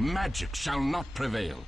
Magic shall not prevail.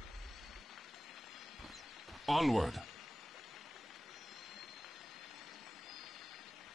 Onward.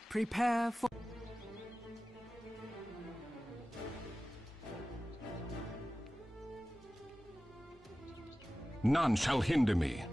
Prepare for... None shall hinder me.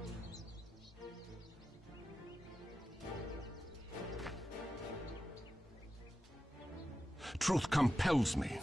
Truth compels me.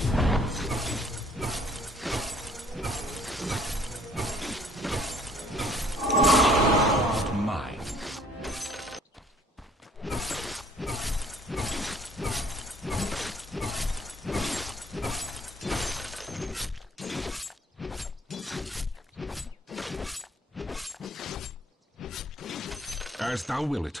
As thou will it.